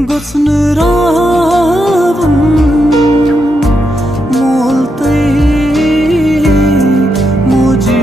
ഗസ്നരാവും മോൾത്തെ മുജി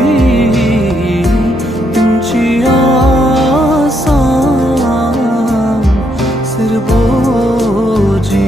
തുഞ്ചിയാ സാം സിർബോജി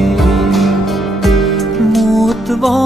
മൂത്വാ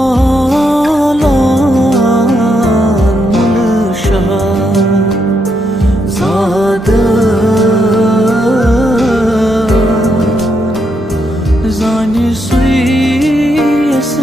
zani suyasın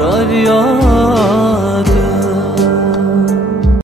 Radyo